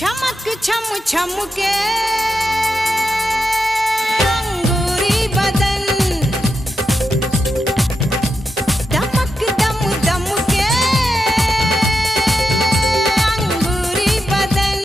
छमक छम छम के